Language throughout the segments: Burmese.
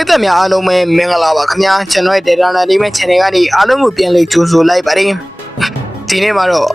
ရိသတ်များအားလုံးပဲမင်္ဂလာပါခင်ဗျာကျွန်တော်ရဲ့ Data Analytics Channel ကနေအားလုံးကိုပြန်လည်ကြိုဆိုလိုက်ပါတယ်ဒီနေ့မှာတော့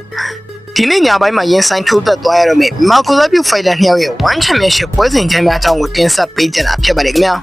ဒီနေ့ညပိုင်းမှာရင်ဆိုင်ထိုးသက်သွားရတော့မယ်မာကိုဇာပြု Fighter နှစ်ယောက်ရဲ့ One Championship ပွဲစဉ်ချမ်းများအကြောင်းကိုတင်ဆက်ပေးကြတာဖြစ်ပါတယ်ခင်ဗျာ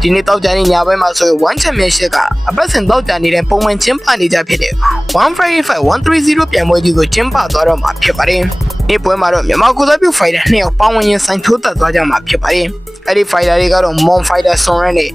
ဒီနေ့တောက်ကြနေညပိုင်းမှာဆိုရင် One Championship ကအပတ်စဉ်တောက်ကြနေတဲ့ပုံမှန်ကျင်းပနေကြဖြစ်တဲ့1 Friday Fight 130ပြန်ပွဲကြီးကိုကျင်းပသွားတော့မှာဖြစ်ပါတယ် ဒီပွဲမှာတော့မြန်မာကိုဇာပြု Fighter နှစ်ယောက်ပေါင်းဝင်ရင်ဆိုင်ထိုးသက်သွားကြမှာဖြစ်ပါတယ်အဲ့ဒီ Fighter တွေကတော့ Mon Fighter Sonran နဲ့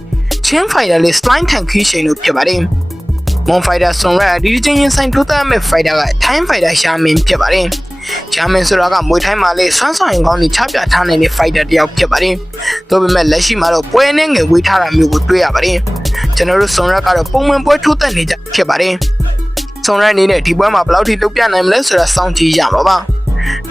ချင်းဖိုင်တာလေး slime tank ခီးရှင်လို့ဖြစ်ပါတယ်။ Mon Fighter ဆွန်ရဒီချင်းချင်းဆိုင်ထိုးတဲ့မဲ့ fighter က Time Fighter ရှာမင်းဖြစ်ပါတယ်။ရှာမင်းဆိုတာကမွေထိုင်းမှာလေးစွမ်းဆောင်ရင်ကောင်းနေချပြထားနိုင်တဲ့ fighter တစ်ယောက်ဖြစ်ပါတယ်။ဒါပေမဲ့လက်ရှိမှာတော့ပွဲနဲ့ငယ်ဝေးထားတာမျိုးကိုတွေ့ရပါတယ်။ကျွန်တော်တို့ဆွန်ရကတော့ပုံမှန်ပွဲထိုးတဲ့နေကြဖြစ်ပါတယ်။ဆွန်ရအနေနဲ့ဒီပွဲမှာဘယ်လောက်ထိလုပ်ပြနိုင်မလဲဆိုတာစောင့်ကြည့်ရမှာပါ။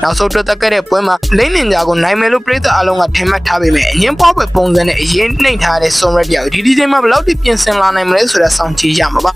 နောက်ဆုံးတွေ့တက်ခဲ့တဲ့ပွဲမှာလိမ့်နင်ဂျာကိုနိုင်မယ်လို့ပြည်သက်အလုံးကထင်မှတ်ထားပေမဲ့အရင်ပေါ့ပဲပုံစံနဲ့အရင်နှိမ့်ထားတဲ့ဆွန်ရက်တယောက်ဒီဒီချိန်မှာဘယ်လောက်ထိပြင်ဆင်လာနိုင်မလဲဆိုတာစောင့်ကြည့်ရမှာပါ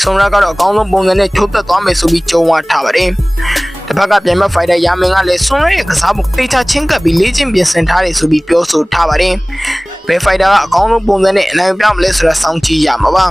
ဆွန်ရက်ကတော့အကောင်းဆုံးပုံစံနဲ့ထုတ်သက်သွားမယ်ဆိုပြီးကြုံဝါထားပါတယ်တစ်ဖက်ကပြန်မဲ့ဖိုင်တာယာမင်ကလည်းဆွန်ရက်ရဲ့ကစားမှုတေချာချင်းကပ်ပြီးလေ့ကျင့်ပြင်ဆင်ထားတယ်ဆိုပြီးပြောဆိုထားပါတယ်ဘယ်ဖိုင်တာကအကောင်းဆုံးပုံစံနဲ့အနိုင်ပြမလဲဆိုတာစောင့်ကြည့်ရမှာပါ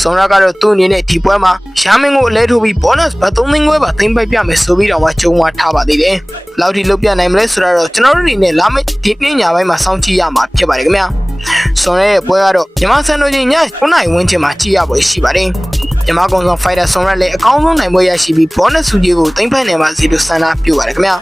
ဆွန်ရကတော့သူ့အနေနဲ့ဒီပွဲမှာရှာမင်းကိုအလဲထိုးပြီး bonus ဘတ်3သိန်းခွဲပါသိမ်းပိုက်ပြမယ်ဆိုပြီးတော့မှကြုံဝါထားပါသေးတယ်။လောက်ထိလုတ်ပြနိုင်မလဲဆိုတော့ကျွန်တော်တို့အနေနဲ့လာမယ့်ဒီနေ့ညပိုင်းမှာစောင့်ကြည့်ရမှာဖြစ်ပါတယ်ခင်ဗျာ။ဆွန်ရရဲ့ပွဲကတော့မြန်မာစံတော်ချိန်ည9နာရီဝန်းကျင်မှာကြည့်ရပွဲရှိပါတယ်။မြန်မာကောင်ဆောင် fighter ဆွန်ရလည်းအကောင်းဆုံးနိုင်ပွဲရရှိပြီး bonus စုကြီးကိုသိမ်းပိုက်နိုင်ပါစေလို့ဆန္ဒပြုပါတယ်ခင်ဗျာ။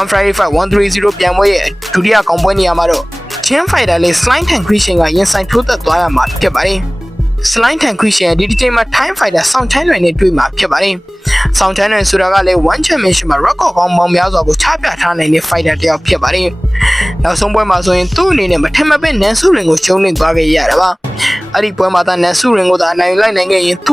1 Friday Fight 130ပြန်ပွဲရဲ့ဒုတိယကောင်ပွဲနေရာမှာတော့ချင်း fighter လေး slime tank creation ကရင်ဆိုင်ထိုးသက်သွားရမှာဖြစ်ပါတယ်။ slime tank creation ဒီဒီချိန်မှာ time fighter sound channel တွေနဲ့တွေ့မှာဖြစ်ပါတယ်။ sound channel ဆိုတာကလည်း one championship မှာ record ကောင်းပေါင်းများစွာကိုချပြထားနိုင်တဲ့ fighter တစ်ယောက်ဖြစ်ပါတယ်။နောက်ဆုံးပွဲမှာဆိုရင်သူ့အနေနဲ့မထင်မှတ်ပဲနန်စုရင်ကိုရှုံးနေသွားခဲ့ရတာပါ။အဲ့ဒီပွဲမှာသာနန်စုရင်ကိုသာအနိုင်လိုက်နိုင်ခဲ့ရင်သူ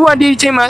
ဟာဒီချိန်မှာ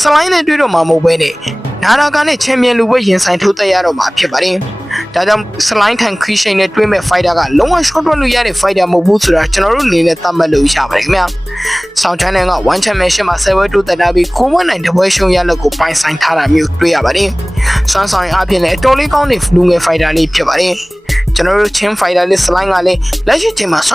slime နဲ့တွေ့တော့မှာမဟုတ်ပဲနဲ့နာရာကနဲ့ချန်ပီယံလူပွဲရင်ဆိုင်ထိုးတက်ရတော့မှာဖြစ်ပါတယ်။ ဒါကြောင့် slime tank creation နဲ့တွေ့မဲ့ fighter ကလုံးဝ short ထွက်လို့ရတဲ့ fighter မဟုတ်ဘူးဆိုတာကျွန်တော်တို့အနေနဲ့သတ်မှတ်လို့ရပါတယ်ခင်ဗျာ။ Sound Channel က One Championship မှာ7 2တက်တာပြီးကိုမနိုင်တပွဲရှုံးရလက်ကိုပိုင်ဆိုင်ထားတာမျိုးတွေ့ရပါတယ်။စွမ်းဆောင်ရင်အပြင်လည်းအတော်လေးကောင်းတဲ့လူငယ် fighter လေးဖြစ်ပါတယ်။ကျွန်တော်တို့ချင်း fighter လေး slime ကလည်းလက်ရှိချိန်မှာစွ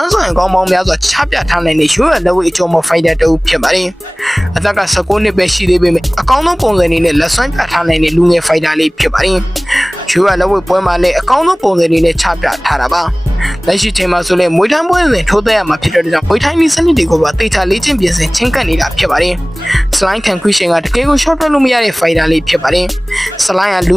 မ်းဆောင်ရင်ကောင်းပေါင်းများစွာချပြထားနိုင်တဲ့ရွေးရလက်ဝဲအချို့မ fighter တူဖြစ်ပါတယ်။အသက်က19နှစ်ပဲရှိသေးပေမဲ့အကောင်းဆုံးပုံစံအနေနဲ့လက်စွမ်းပြထားနိုင်တဲ့လူငယ် fighter လေးဖြစ်ပါတယ်။ ရွေးရလက်ဝဲပွဲမှာလည်းအကောင်းဆုံးပုံစံအနေနဲ့ချပြထားတာပါ။လက်ရှိချိန်မှာဆိုလည်းမွေးထမ်းပွဲစဉ်ထိုးသက်ရမှာဖြစ်တဲ့ကြောင့်မွေးထိုင်းနည်းစနစ်တွေကိုပါတေချာလေ့ကျင့်ပြင်ဆင်ချင်းကပ်နေတာဖြစ်ပါတယ်။ slime can creation ကတကယ်ကို short ထွက်လို့မရတဲ့ fighter လေးဖြစ်ပါတယ်။ slime ကလူ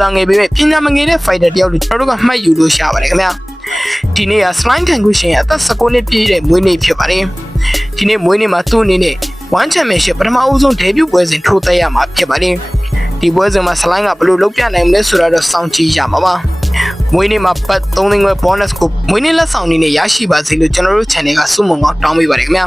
သားငယ်ပေမဲ့ပညာမငယ်တဲ့ fighter တယောက်လို့ကျွန်တော်တို့ကမှတ်ယူလို့ရပါတယ်ခင်ဗျာ။ဒီနေ့က slime can creation ရဲ့အသက်19နှစ်ပြည့်တဲ့မွေးနေ့ဖြစ်ပါတယ်။ဒီနေ့မွေးနေ့မှာသူ့အနေနဲ့ one championship ပထမအဦးဆုံး debut ပွဲစဉ်ထိုးသက်ရမှာဖြစ်ပါတယ်။ ဒီပွဲစဉ်မှာ slime ကဘယ်လိုလုပ်ပြနိုင်မလဲဆိုတာတော့စောင့်ကြည့်ရမှာပါ။မွေးနေ့မှာပတ်3သိန်းခွဲ bonus ကိုမွေးနေ့လက်ဆောင်အနေနဲ့ရရှိပါစေလို့ကျွန်တော်တို့ channel ကစုမုံကောင်းတောင်းပေးပါတယ်ခင်ဗျာ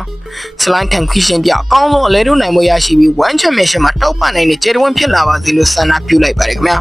slime tank creation ပြအကောင်းဆုံးအလဲတို့နိုင်မှုရရှိပြီး one championship မှာတောက်ပနိုင်တဲ့ကျေတဝင်းဖြစ်လာပါစေလို့ဆန္ဒပြုလိုက်ပါတယ်ခင်ဗျာ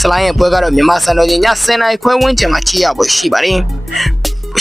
slime ရဲ့ပွဲကတော့မြန်မာစံတော်ချိန်ည10:00နာရီခွဲဝန်းကျင်မှာကြည့်ရဖို့ရှိပါတယ်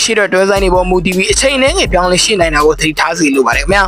ရှိတော့တွဲဆိုင်နေပေါ်မူတည်ပြီးအချိန်နဲ့ငယ်ပြောင်းလဲရှိနိုင်တာကိုသတိထားစီလိုပါတယ်ခင်ဗျာ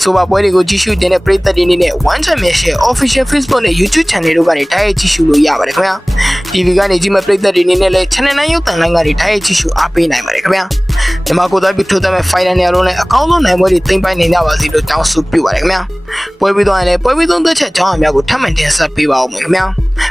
အဆိုပါပွဲတွေကိုကြည့်ရှုတဲ့ပရိသတ်တွေအနေနဲ့ One Championship Official Facebook နဲ့ YouTube Channel တို့ကနေတိုက်ရိုက်ကြည့်ရှုလို့ရပါတယ်ခင်ဗျာ TV ကနေကြည့်မဲ့ပရိသတ်တွေအနေနဲ့လည်း Channel 9ရုပ်သံလိုင်းကနေတိုက်ရိုက်ကြည့်ရှုအားပေးနိုင်ပါတယ်ခင်ဗျာဒီမှာကိုယ်သားပြီးထိုးသမဲ့ Final နေရာလုံးနဲ့အကောင်းဆုံးနိုင်ပွဲတွေတင်ပိုင်နေကြပါစေလို့တောင်းဆိုပြုပါတယ်ခင်ဗျာပွဲပြီးတော့လည်းပွဲပြီးသုံးသက်ချက်ကြောင်းအများကိုထပ်မံတင်ဆက်ပေးပါဦးမယ်ခင်ဗျာ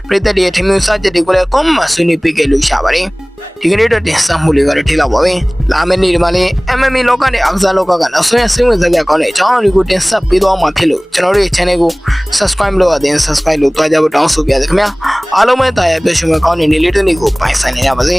ပရိသတ်တွေရဲ့ထင်မြင်စချက်တွေကိုလည်း comment မှာဆွေးနွေးပေးခဲ့လို့ရပါတယ် ဒီကနေ့တော့တင်ဆက်မှုလေးကတော့ထိလောက်ပါပဲလာမယ့်နေ့ဒီမှာလေး MMA လောကနဲ့အားကစားလောကကနောက်ဆုံးရစိတ်ဝင်စားကြကောင်းတဲ့အကြောင်းအရာတွေကိုတင်ဆက်ပေးသွားမှာဖြစ်လို့ကျွန်တော်တို့ရဲ့ channel ကို subscribe လုပ်ရတဲ့ subscribe လုပ်သွားကြဖို့တောင်းဆိုပါရစေခင်ဗျာအားလုံးပဲတာယာပြည့်စုံမဲ့ကောင်းတဲ့နေ့လေးတစ်နေ့ကိုပိုင်ဆိုင်နေကြပါစေ